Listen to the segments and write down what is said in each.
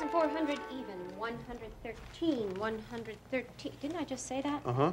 2,400 even. 113, 113. Didn't I just say that? Uh-huh.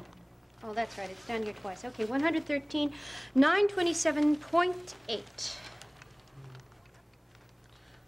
Oh, that's right. It's down here twice. Okay, 113, 927.8.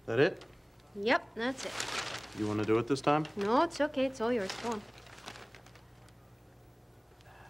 That it? Yep, that's it. You want to do it this time? No, it's okay. It's all yours. Go on.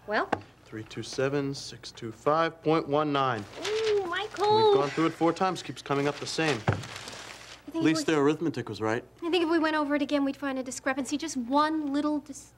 Well? 327, 625.19. Ooh, Michael! We've gone through it four times. Keeps coming up the same. At least their arithmetic was right. I think if we went over it again, we'd find a discrepancy. Just one little dis...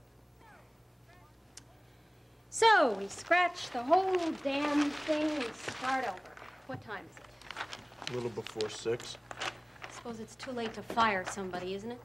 So, we scratch the whole damn thing and start over. What time is it? A little before six. I suppose it's too late to fire somebody, isn't it?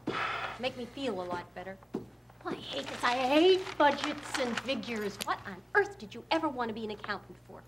Make me feel a lot better. Oh, I hate this. I hate budgets and figures. What on earth did you ever want to be an accountant for?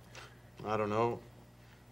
I don't know.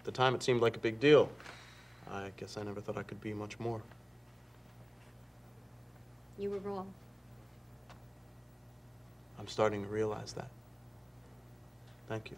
At the time, it seemed like a big deal. I guess I never thought I could be much more. You were wrong. I'm starting to realize that. Thank you.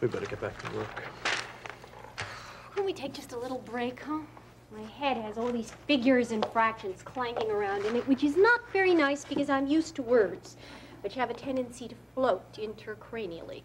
We better get back to work. Can we take just a little break, huh? My head has all these figures and fractions clanking around in it, which is not very nice because I'm used to words, which have a tendency to float intercranially.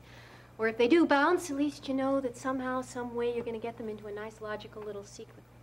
Or if they do bounce, at least you know that somehow, some way, you're going to get them into a nice, logical little sequence.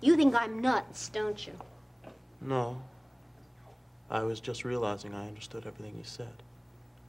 You think I'm nuts, don't you? No. I was just realizing I understood everything you said,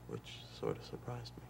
which sort of surprised me.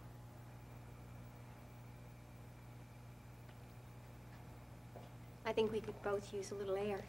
I think we could both use a little air.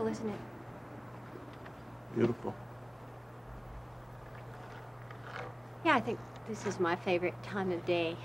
Beautiful, isn't it? Beautiful. Yeah, I think this is my favorite time of day.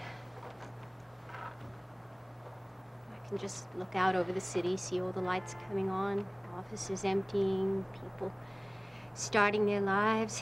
I can just look out over the city, see all the lights coming on, offices emptying, people starting their lives.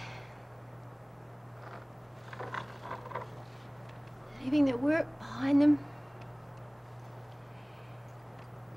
Leaving their work behind them.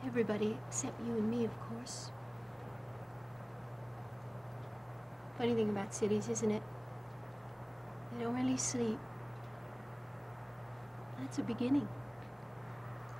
Everybody except you and me, of course. Funny thing about cities, isn't it? They don't really sleep. That's a beginning.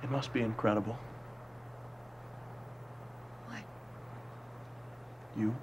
It must be incredible. What? You.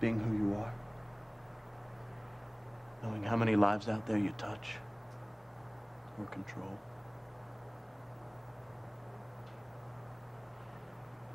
Being who you are. Knowing how many lives out there you touch or control.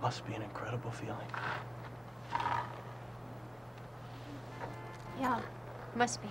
Must be an incredible feeling. Yeah, must be.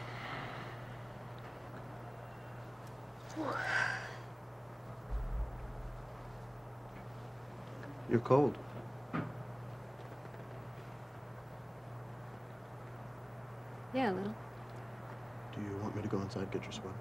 You're cold. Yeah, a little. Do you want me to go inside and get your sweater?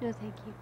No, thank you.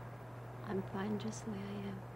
I'm fine just the way I am.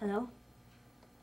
Hello?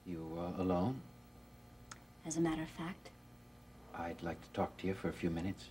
You uh, alone? As a matter of fact. I'd like to talk to you for a few minutes.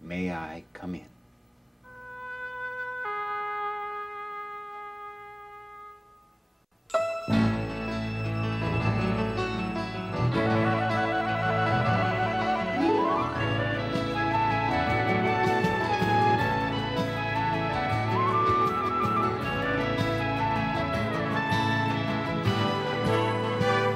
May I come in?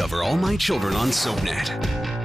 Discover all my children on SoapNet.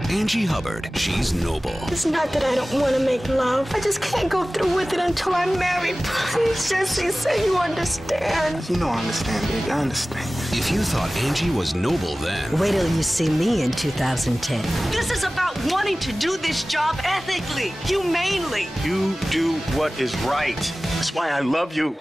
Angie Hubbard, she's noble. It's not that I don't want to make love. I just can't go through with it until I'm married. Please, Jesse, say you understand. You know I understand, baby. I understand. If you thought Angie was noble then... Wait till you see me in 2010. This is about wanting to do this job ethically, humanely. You do what is right. That's why I love you.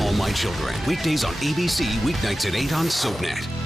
All My Children, weekdays on ABC, weeknights at 8 on SoapNet.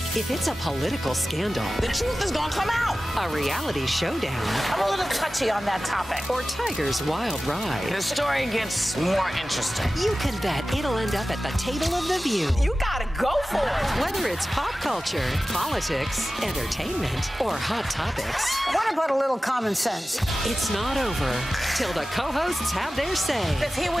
If it's a political scandal, The truth is gonna come out. a reality showdown, I'm a little touchy on that topic. or Tiger's wild ride, The story gets more interesting. you can bet it'll end up at the table of The View. You gotta go for it. Whether it's pop culture, politics, entertainment, or hot topics, What about a little common sense? it's not over till the co-hosts have their say. If he were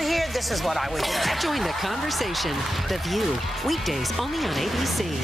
here, this is what I would do. Join the conversation. The View, weekdays only on ABC.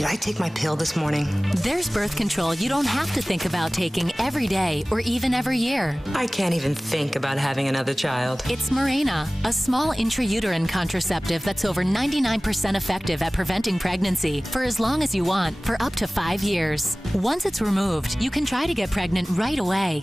Did I take my pill this morning? There's birth control you don't have to think about taking every day or even every year. I can't even think about having another child. It's Mirena, a small intrauterine contraceptive that's over 99% effective at preventing pregnancy for as long as you want for up to five years. Once it's removed, you can try to get pregnant right away.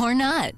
Or not.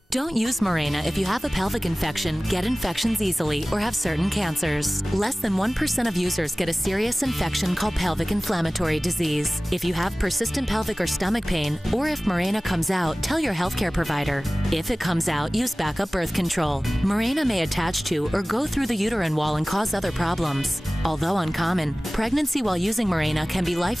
Don't use Mirena if you have a pelvic infection, get infections easily, or have certain cancers. Less than 1% of users get a serious infection called pelvic inflammatory disease. If you have persistent pelvic or stomach pain, or if Mirena comes out, tell your healthcare provider. If it comes out, use backup birth control. Mirena may attach to or go through the uterine wall and cause other problems. Although uncommon, pregnancy while using Mirena can be life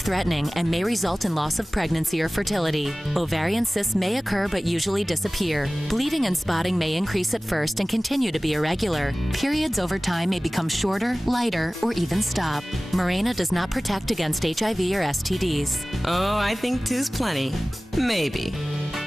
threatening and may result in loss of pregnancy or fertility. Ovarian cysts may occur but usually disappear. Bleeding and spotting may increase at first and continue to be irregular. Periods over time may become shorter, lighter, or even stop. Mirena does not protect against HIV or STDs. Oh, I think two's plenty. Maybe.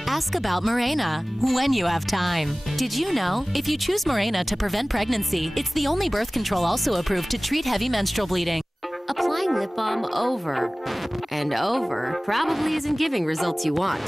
Ask about Mirena when you have time. Did you know if you choose Mirena to prevent pregnancy, it's the only birth control also approved to treat heavy menstrual bleeding? Applying lip balm over and over probably isn't giving results you want.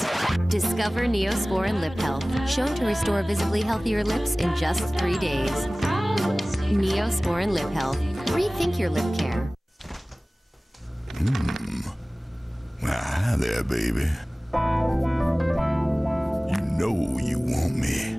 Discover Neosporin Lip Health, shown to restore visibly healthier lips in just three days. Neosporin Lip Health. Rethink your lip care. Hmm. Hi there, baby. You know you want me.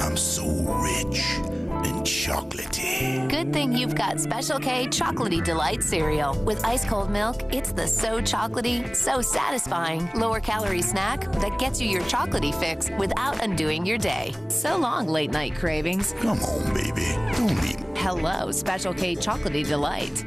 I'm so rich and chocolatey. Good thing you've got Special K Chocolatey Delight cereal. With ice cold milk, it's the so chocolatey, so satisfying, lower calorie snack that gets you your chocolatey fix without undoing your day. So long, late night cravings. Come on, baby. Don't leave. Hello, Special K Chocolatey Delight.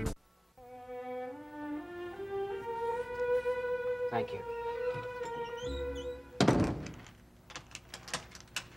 Thank you.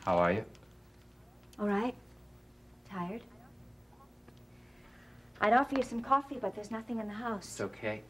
How are you? All right. I'd offer you some coffee, but there's nothing in the house. It's okay.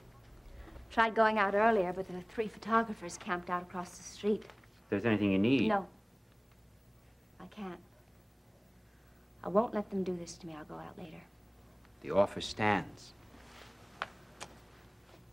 Tried going out earlier, but there are three photographers camped out across the street. If there's anything you need. No. I can't. I won't let them do this to me. I'll go out later. The offer stands.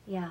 Yeah,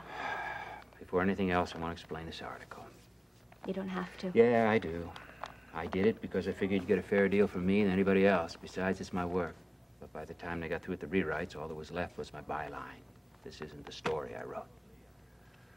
Before anything else, I want to explain this article. you don't have to. Yeah, I do. I did it because I figured you'd get a fair deal from me than anybody else. Besides, it's my work. By the time they got through with the rewrites, all that was left was my byline. This isn't the story I wrote.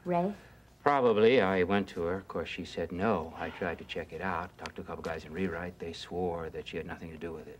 Ray? Probably. I went to her. Of course, she said no. I tried to check it out. Talked to a couple guys in rewrite. They swore that she had nothing to do with it.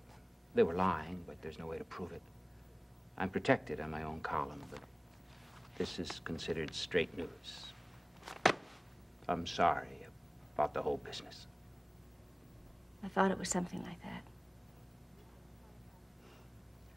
They were lying, but there's no way to prove it. I'm protected on my own column, but this is considered straight news. I'm sorry about the whole business. I thought it was something like that.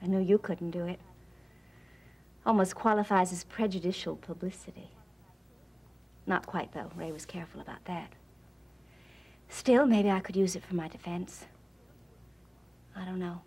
I knew you couldn't do it. Almost qualifies as prejudicial publicity. Not quite, though. Ray was careful about that. Still, maybe I could use it for my defense. I don't know.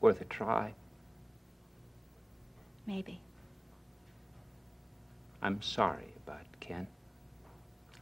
Worth a try. Maybe. I'm sorry about Ken.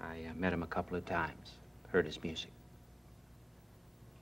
I uh, met him a couple of times, heard his music.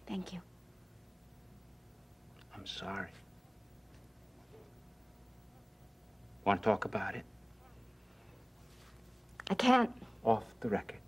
Thank you. I'm sorry. Want to talk about it? I can't. Off the record.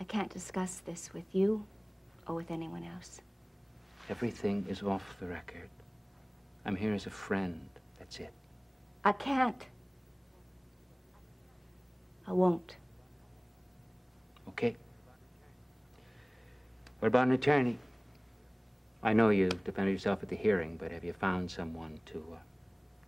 I can't discuss this with you or with anyone else. Everything is off the record. I'm here as a friend. That's it. I can't. I won't. Okay. What about an attorney? I know you defended yourself at the hearing, but have you found someone to uh,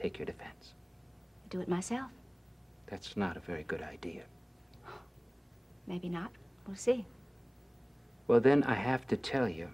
take your defense? Do it myself. That's not a very good idea. Maybe not. We'll see. Well, then I have to tell you,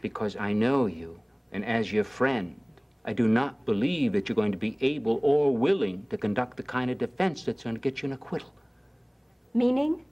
because I know you, and as your friend, I do not believe that you're going to be able or willing to conduct the kind of defense that's going to get you an acquittal. Meaning?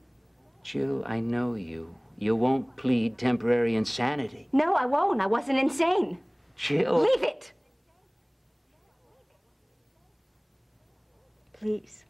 Jill, I know you. You won't plead temporary insanity. No, I won't. I wasn't insane. Jill. Leave it! Please.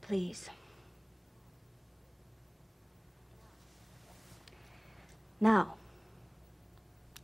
Please. Now,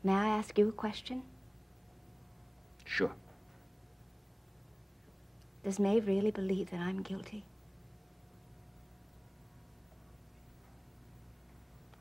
may I ask you a question? Sure. Does Maeve really believe that I'm guilty?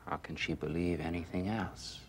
How can she believe anything else?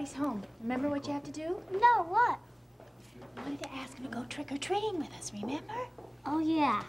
Daddy's home. Remember what you have to do? No, what? I wanted to ask him to go trick-or-treating with us, remember? Oh, yeah.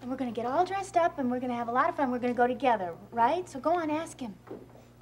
And we're gonna get all dressed up and we're gonna have a lot of fun. We're gonna go together, right? So go on, ask him.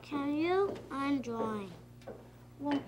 Can you? I'm drawing. Well,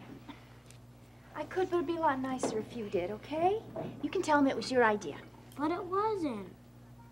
I could, but it'd be a lot nicer if you did, okay? You can tell him it was your idea. But it wasn't.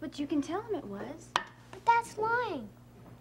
But you can tell him it was. But that's lying.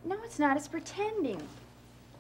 No, it's not. It's pretending.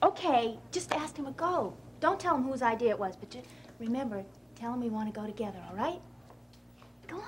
Okay, just ask him to go. Don't tell him whose idea it was, but just remember, tell him we want to go together, all right? Go on.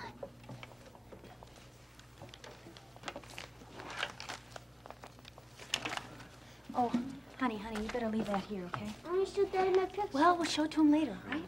Oh, honey, honey, you better leave that here, okay? I want to show Daddy my picture. Well, we'll show it to him later, all right?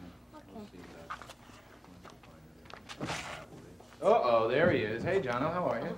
Uh-oh, there he is. Hey, Jono, how are you?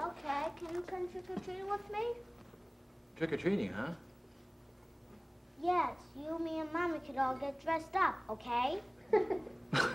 Okay, can you come trick-or-treating with me? Trick-or-treating, huh? Yes, you, me, and Mommy could all get dressed up, okay?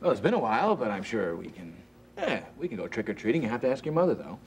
Well, it's been a while, but I'm sure we can... Yeah, we can go trick-or-treating. You have to ask your mother, though.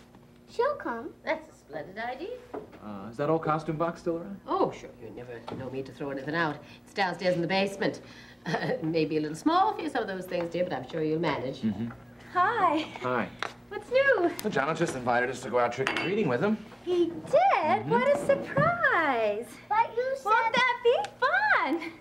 She'll come. That's a splendid idea. Uh, is that old costume box still around? Oh, sure. You never know me to throw anything out. It's downstairs in the basement. Uh, maybe a little small for you, some of those things, dear, but I'm sure you'll manage. Mm-hmm. Hi. Hi. What's new? Well, Jono just invited us to go out trick-or-treating with him. He did? Mm-hmm. What a surprise. But you said... Won't that be fun?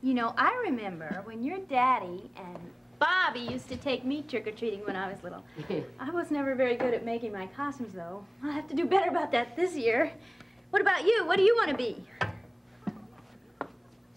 You know, I remember when your daddy and Bobby used to take me trick-or-treating when I was little. I was never very good at making my costumes, though. I'll have to do better about that this year. What about you? What do you want to be?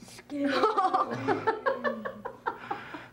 Scary.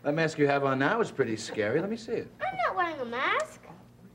that mask you have on now is pretty scary. Let me see it. I'm not wearing a mask.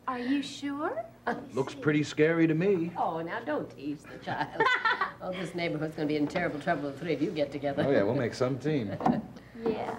Are you sure? Looks pretty scary to me. Oh, now don't tease the child. oh, this neighborhood's going to be in terrible trouble if the three of you get together. Oh, yeah, we'll make some team. Yeah.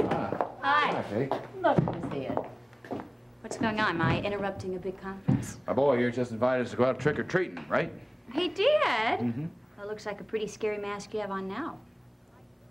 Ah, Hi. hi, Faye. Look who's here. What's going on? Am I interrupting a big conference? My boy here just invited us to go out trick-or-treating, right? He did? Mm-hmm. Well, looks like a pretty scary mask you have on now.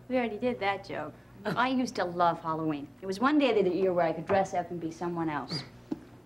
We already did that joke. I used to love Halloween. It was one day of the year where I could dress up and be someone else.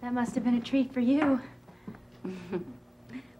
That must have been a treat for you.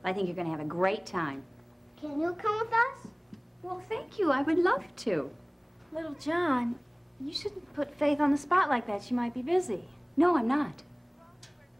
I think you're going to have a great time. Can you come with us? Well, thank you. I would love to. Little John, you shouldn't put Faith on the spot like that. She might be busy. No, I'm not.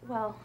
Well,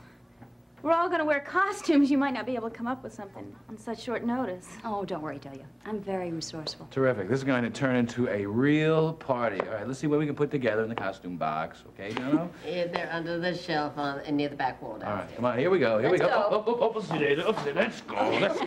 we're all going to wear costumes. You might not be able to come up with something on such short notice. Oh, don't worry, Delia. I'm very resourceful. Terrific. This is going to turn into a real party. All right, let's see what we can put together in the costume box. Okay, Jono? Yeah, they're under the shelf on, near the back wall All downstairs. right, come on. Here we go. Here Let's we go. go. Up, up, up, up, Daisy. Up, let's go. Let's go.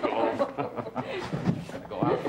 Gonna go out.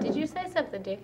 Did you say something, dear?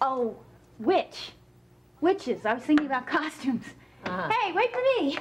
Oh, witch. Witches. I was thinking about costumes. Uh-huh. Hey, wait for me.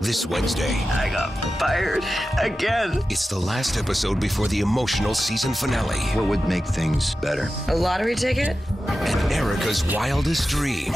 This Wednesday. I got fired again. It's the last episode before the emotional season finale. What would make things better? A lottery ticket? And Erica's wildest dreams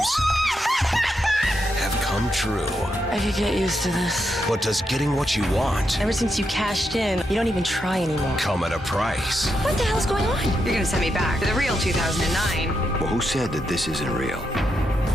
have come true. I could get used to this. But does getting what you want Ever since you cashed in, you don't even try anymore. come at a price? What the hell's going on? You're gonna send me back to the real 2009. Well, who said that this isn't real?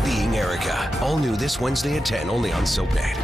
Being Erica. All new this Wednesday at 10, only on SoapNet.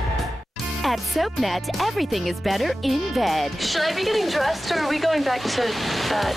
At At SoapNet, everything is better in bed. Should I be getting going back to bed?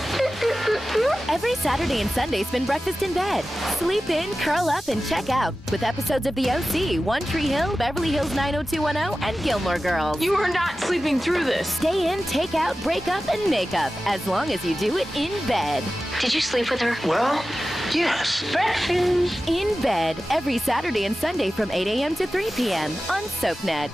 Every Saturday and Sunday, spend breakfast in bed. Sleep in, curl up, and check out with episodes of The OC, One Tree Hill, Beverly Hills 90210, and Gilmore Girls. You are not sleeping through this. Stay in, take out, break up, and make up as long as you do it in bed. Did you sleep with her? Well, yes. Breakfast in bed every Saturday and Sunday from 8 a.m. to 3 p.m. on SoapNet.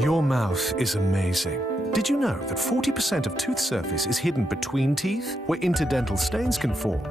Your mouth is amazing. Did you know that 40% of tooth surface is hidden between teeth, where interdental stains can form?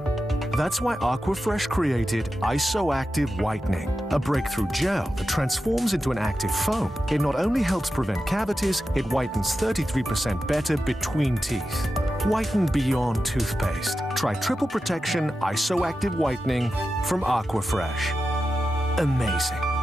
That's why Aquafresh created IsoActive Whitening, a breakthrough gel that transforms into an active foam. It not only helps prevent cavities, it whitens 33% better between teeth. Whiten beyond toothpaste. Try triple protection IsoActive Whitening from Aquafresh. Amazing.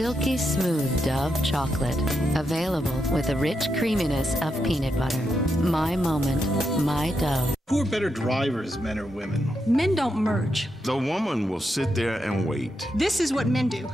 Silky smooth Dove chocolate. Available with the rich creaminess of peanut butter. My moment, my Dove. Who are better drivers, men or women? Men don't merge. The woman will sit there and wait. This is what men do.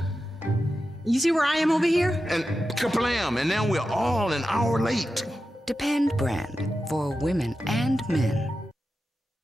You see where I am over here? And kaplam, and now we're all an hour late. Depend brand for women and men.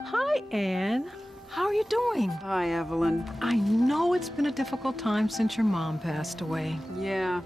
Hi, Anne. How are you doing? Hi, Evelyn. I know it's been a difficult time since your mom passed away. Yeah,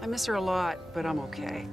I miss her a lot, but I'm okay.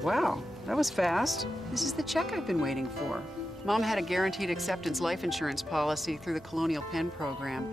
Wow, that was fast. This is the check I've been waiting for. Mom had a guaranteed acceptance life insurance policy through the Colonial Penn program,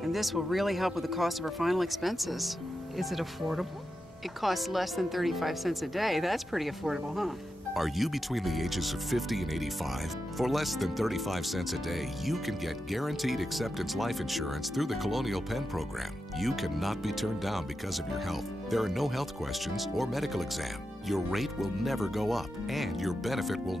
and this will really help with the cost of her final expenses. Is it affordable? It costs less than 35 cents a day. That's pretty affordable, huh? Are you between the ages of 50 and 85? For less than 35 cents a day, you can get guaranteed acceptance life insurance through the Colonial Penn program. You cannot be turned down because of your health. There are no health questions or medical exam. Your rate will never go up, and your benefit will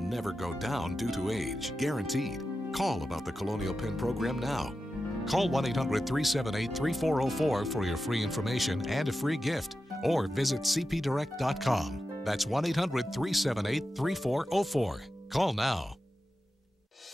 never go down due to age. Guaranteed. Call about the Colonial Penn program now. Call 1 800 378 3404 for your free information and a free gift, or visit cpdirect.com. That's 1 800 378 3404. Call now.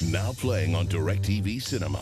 Now playing on DirecTV Cinema.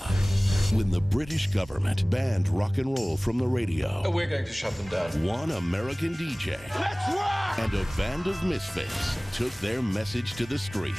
When the British government banned rock and roll from the radio, Oh, we're going to shut them down. one American DJ Let's rock! and a band of misfits took their message to the street.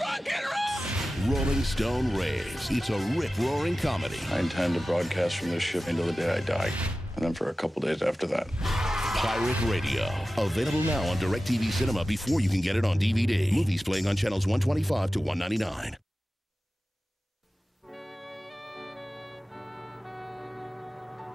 Rock and roll! Rolling Stone Raves. It's a rip-roaring comedy. I intend to broadcast from this ship until the day I die, and then for a couple days after that. Pirate Radio. Available now on DirecTV Cinema before you can get it on DVD. Movies playing on channels 125 to 199.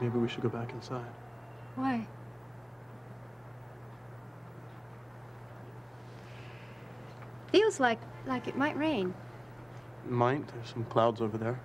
Maybe we should go back inside. Why? Feels like like it might rain. Might. There's some clouds over there.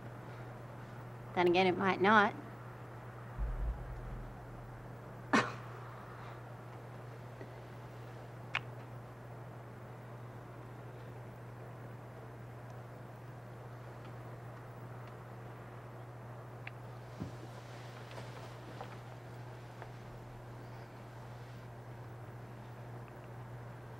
Then again, it might not.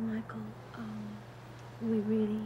Michael, um, we really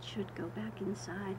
should go back inside.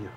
Yeah.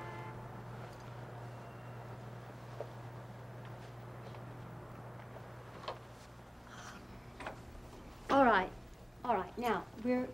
All right, all right. Now we're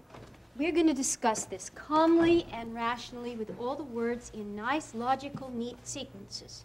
we're going to discuss this calmly and rationally with all the words in nice, logical, neat sequences,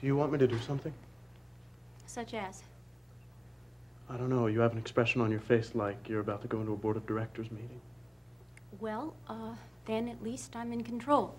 Do you want me to do something? such as. I don't know. You have an expression on your face like you're about to go into a board of directors meeting. Well, uh, then at least I'm in control.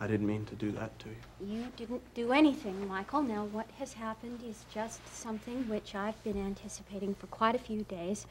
I didn't mean to do that to you. You didn't do anything, Michael. Now, what has happened is just something which I've been anticipating for quite a few days,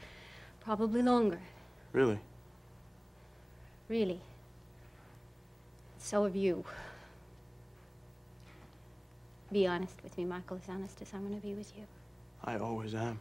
probably longer, Really? really. So have you. Be honest with me, Michael, as honest as I'm going to be with you. I always am.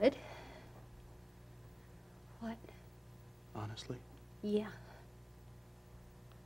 Good. What? Honestly. Yeah.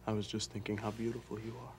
I was just thinking how beautiful you are.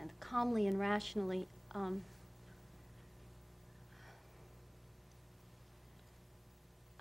And calmly and rationally, Um,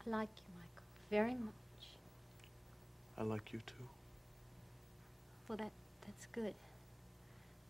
I like you, Michael, very much. I like you too. Well, that that's good.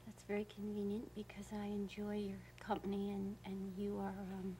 That's very convenient because I enjoy your company and and you are um.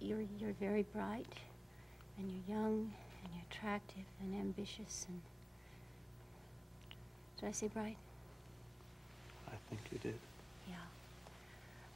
You're you're very bright, and you're young, and you're attractive and ambitious and. Did I say bright? I think you did. Yeah.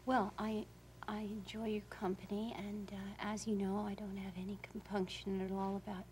Well, I I enjoy your company, and uh, as you know, I don't have any compunction at all about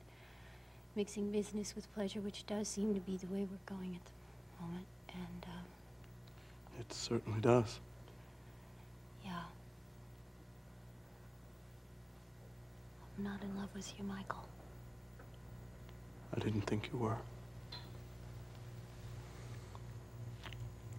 mixing business with pleasure, which does seem to be the way we're going at the moment. And uh, It certainly does. yeah, I'm not in love with you, Michael. I didn't think you were.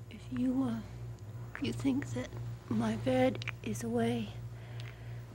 If you uh, you think that my bed is away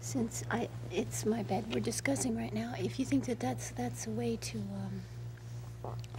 since I it's my bed we're discussing right now. If you think that that's that's a way to um,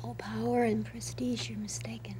oh power and prestige, you're mistaken.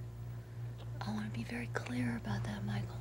I want to be very clear about that, Michael.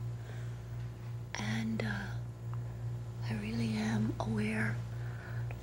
And uh, I really am aware,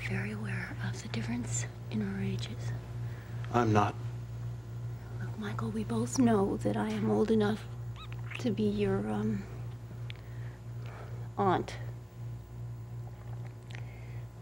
very aware of the difference in our ages. I'm not. Look, Michael, we both know that I am old enough to be your um, aunt.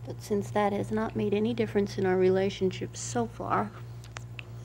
But since that has not made any difference in our relationship so far,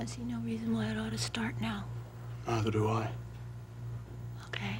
I see no reason why it ought to start now. Neither do I. Okay?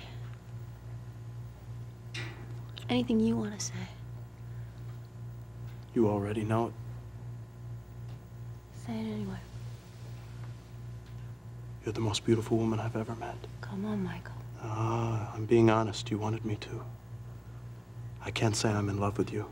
Anything you want to say? You already know it. Say it anyway. You're the most beautiful woman I've ever met. Come on, Michael. Ah, I'm being honest. You wanted me to. I can't say I'm in love with you.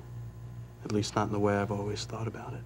At least not in the way I've always thought about it.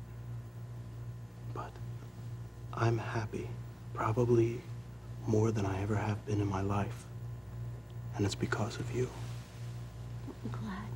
But I'm happy. Probably more than I ever have been in my life. And it's because of you. I'm glad.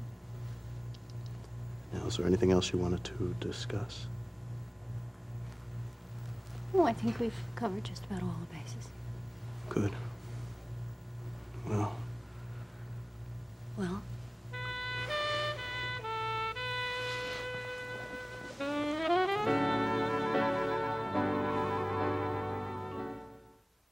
Now, is there anything else you wanted to discuss? Oh, I think we've covered just about all the bases. Good. Well, Well,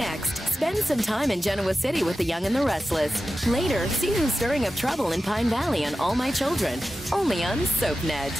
Next, spend some time in Genoa City with the young and the restless. Later, see who's stirring up trouble in Pine Valley on All My Children, only on SoapNet.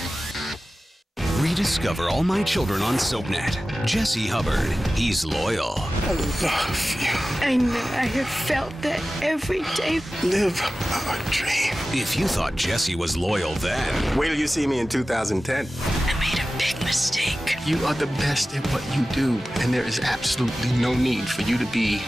Rediscover all my children on SoapNet. Jesse Hubbard. He's loyal. I love you. I know I have felt that every day. Live our dream. If you thought Jesse was loyal then, Wait till you see me in 2010. I made a big mistake. You are the best at what you do, and there is absolutely no need for you to be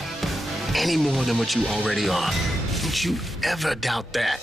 any more than what you already are. Don't you ever doubt that.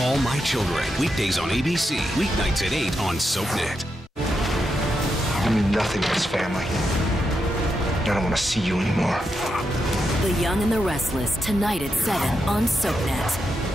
all my children. Weekdays on ABC. Weeknights at 8 on SoapNet. I mean nothing to this family. I don't want to see you anymore. The Young and the Restless, tonight at 7 on SoapNet.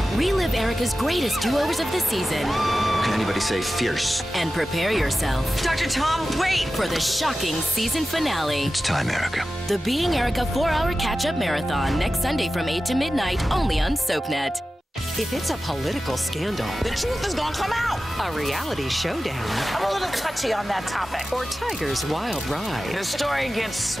Relive Erica's greatest do-overs of the season Can anybody say fierce? and prepare yourself Dr. Tom, wait! for the shocking season finale. It's time, Erica. The Being Erica four-hour catch-up marathon next Sunday from 8 to midnight only on SoapNet. If it's a political scandal, The truth is gonna come out. a reality showdown, I'm a little touchy on that topic. or Tiger's wild ride, The story gets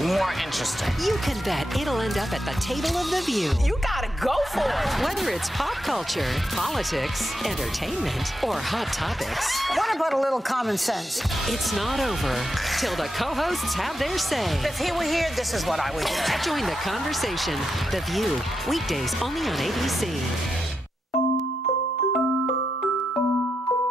more interesting. you can bet it'll end up at the table of the view. You gotta go for it. Whether it's pop culture, politics, entertainment, or hot topics, What about a little common sense? it's not over till the co-hosts have their say. If he were here, this is what I would do. Join the conversation. The View, weekdays only on ABC.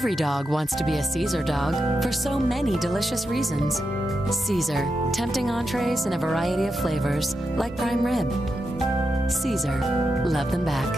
Every dog wants to be a Cesar dog for so many delicious reasons. Cesar, tempting entrees in a variety of flavors, like prime rib. Cesar, love them back.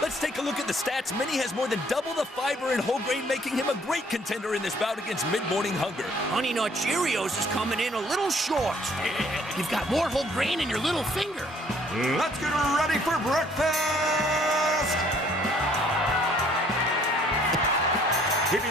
Let's take a look at the stats, Mini has more than double the fiber in whole grain, making him a great contender in this bout against mid-morning hunger. Honey Nut Cheerios is coming in a little short. You've got more whole grain in your little finger. Let's get ready for breakfast!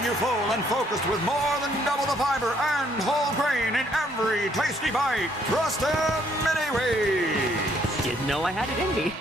Keeping you full and focused with more than double the fiber and whole grain in every tasty bite. Trust them anyway. Didn't know I had it in me.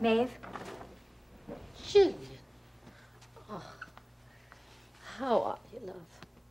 Maeve? Julian. How are you, love?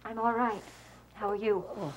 I'm all right. How are you? Oh.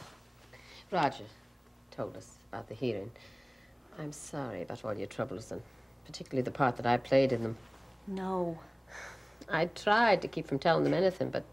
Roger told us about the hearing. I'm sorry about all your troubles and particularly the part that I played in them. No. I tried to keep from telling them anything, but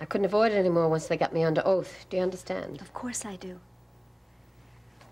I couldn't avoid it anymore once they got me under oath. Do you understand? Of course I do.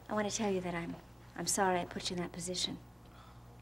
I want to tell you that I'm I'm sorry I put you in that position.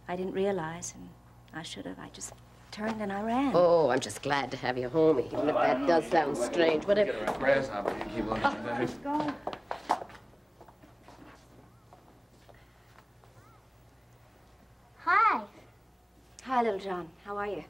I didn't realize, and I should have. I just turned and I ran. Oh, I'm just glad to have you home, even if that does sound strange. Whatever. Grasshopper, you keep looking at Let's go. Hi. Hi, little John. How are you?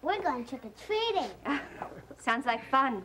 We're going trick-or-treating. Sounds like fun.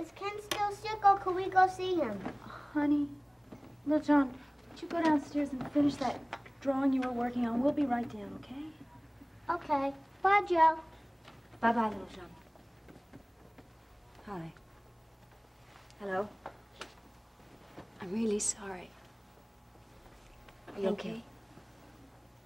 Is Ken still sick or can we go see him? Honey, little John, would you go downstairs and finish that drawing you were working on? We'll be right down, okay? Okay. Bye, Joe. Bye-bye, little John. Hi. Hello? I'm really sorry. Are you Thank okay? you.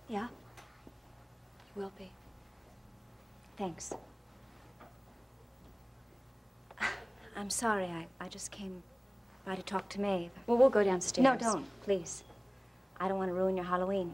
Yeah? You will be. Thanks. I'm sorry. I, I just came by to talk to Maeve. Well, we'll go downstairs. No, don't, please. I don't want to ruin your Halloween.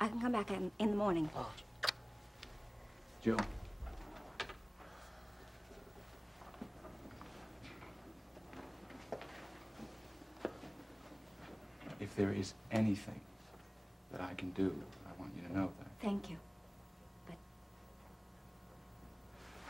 I can come back in, in the morning. Oh. Joe. If there is anything that I can do, I want you to know that. Thank you. But.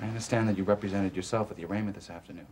I understand that you represented yourself at the arraignment this afternoon.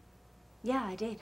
Yeah, I did.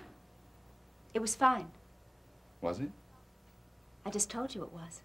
It was fine. Was it? I just told you it was.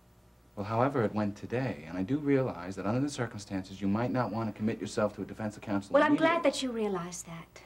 Well, however it went today, and I do realize that under the circumstances, you might not want to commit yourself to a defense counsel. Well, I'm glad that you realize that.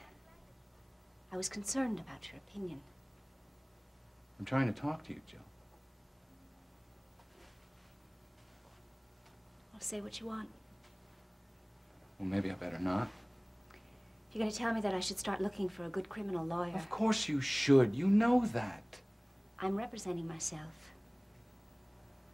I was concerned about your opinion. I'm trying to talk to you, Jill. Well, say what you want. Well, maybe I better not. If you're going to tell me that I should start looking for a good criminal lawyer. Of course you should. You know that. I'm representing myself.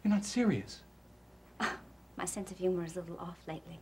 You're not serious. My sense of humor is a little off lately.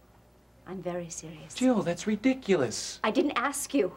I'm very serious. Jill, that's ridiculous. I didn't ask you.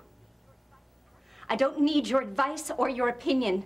I don't need your advice or your opinion.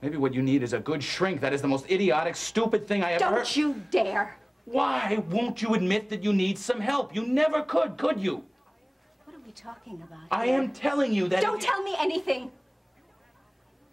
Maybe what you need is a good shrink. That is the most idiotic, stupid thing I ever Don't heard. you dare. Why won't you admit that you need some help? You never could, could you? What are we talking about? I here? am telling you that. Don't you- tell me anything.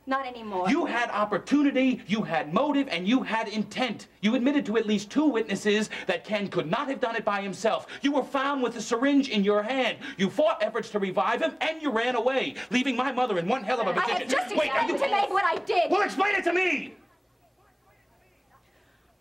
Not anymore. You had opportunity, you had motive, and you had intent. You admitted to at least two witnesses that Ken could not have done it by himself. You were found with a syringe in your hand. You fought efforts to revive him, and you ran away, leaving my mother in one hell of a position. I have just Wait, explained you... to Maeve what I did. Well, explain it to me!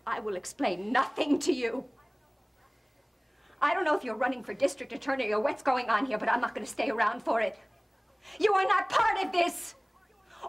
I will explain nothing to you. I don't know if you're running for district attorney or what's going on here, but I'm not going to stay around for it. You are not part of this,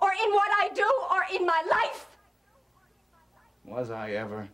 or in what I do, or in my life. Was I ever?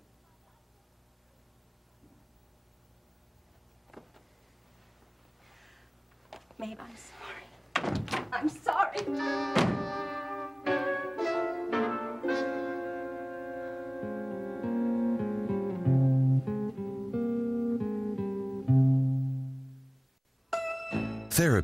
Maeve, I'm sorry. I'm sorry.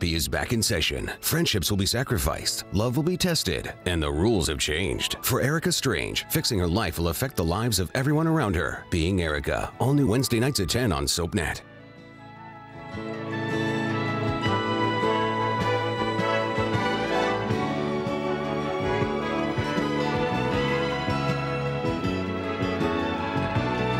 Therapy is back in session. Friendships will be sacrificed. Love will be tested. And the rules have changed. For Erica Strange, fixing her life will affect the lives of everyone around her. Being Erica. All new Wednesday nights at 10 on SoapNet.